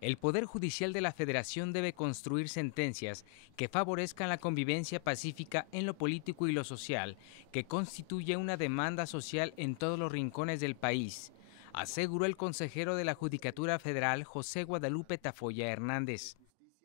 El Poder Judicial de la Federación debe construir sentencias que favorezcan la convivencia pacífica en lo político y lo social, que constituye una demanda social en todos los rincones del país, aseguró el consejero de la Judicatura Federal José Guadalupe Tafoya Hernández.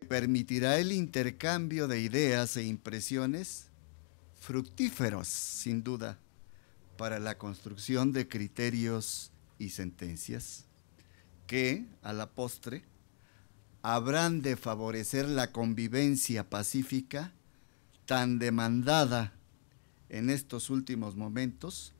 Permitirá el intercambio de ideas e impresiones fructíferos, sin duda, para la construcción de criterios y sentencias que, a la postre, habrán de favorecer la convivencia pacífica tan demandada en estos últimos momentos?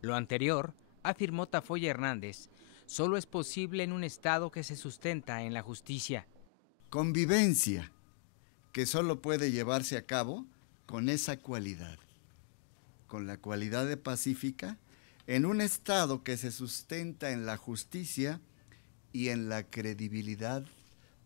Lo anterior, afirmó Tafoya Hernández, solo es posible en un Estado que se sustenta en la justicia. Convivencia, que solo puede llevarse a cabo con esa cualidad, con la cualidad de pacífica, en un Estado que se sustenta en la justicia y en la credibilidad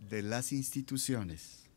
de las instituciones.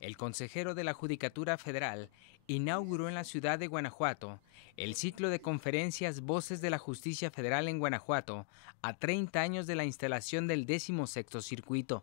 El consejero de la Judicatura Federal inauguró en la ciudad de Guanajuato el ciclo de conferencias Voces de la Justicia Federal en Guanajuato a 30 años de la instalación del 16 circuito.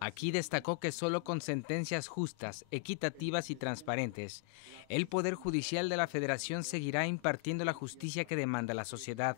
Aquí destacó que solo con sentencias justas, equitativas y transparentes, el Poder Judicial de la Federación seguirá impartiendo la justicia que demanda la sociedad.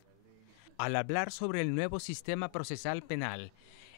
Al hablar sobre el nuevo sistema procesal penal,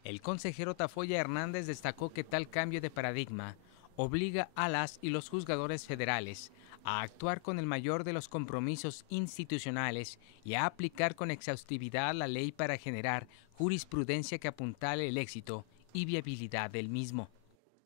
el consejero Tafoya Hernández destacó que tal cambio de paradigma obliga a las y los juzgadores federales a actuar con el mayor de los compromisos institucionales y a aplicar con exhaustividad la ley para generar jurisprudencia que apuntale el éxito y viabilidad del mismo.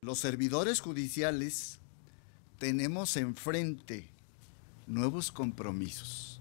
Los servidores judiciales tenemos enfrente nuevos compromisos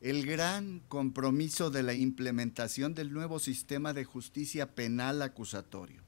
el gran compromiso de la implementación del nuevo sistema de justicia penal acusatorio.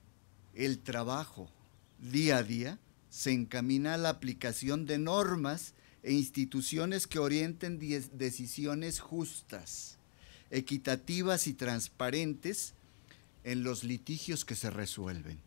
El trabajo día a día se encamina a la aplicación de normas e instituciones que orienten decisiones justas, equitativas y transparentes en los litigios que se resuelven.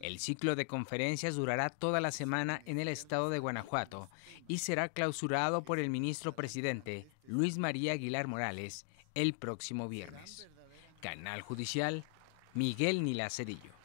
El ciclo de conferencias durará toda la semana en el estado de Guanajuato y será clausurado por el ministro presidente Luis María Aguilar Morales el próximo viernes. Canal Judicial, Miguel Nila Cedillo.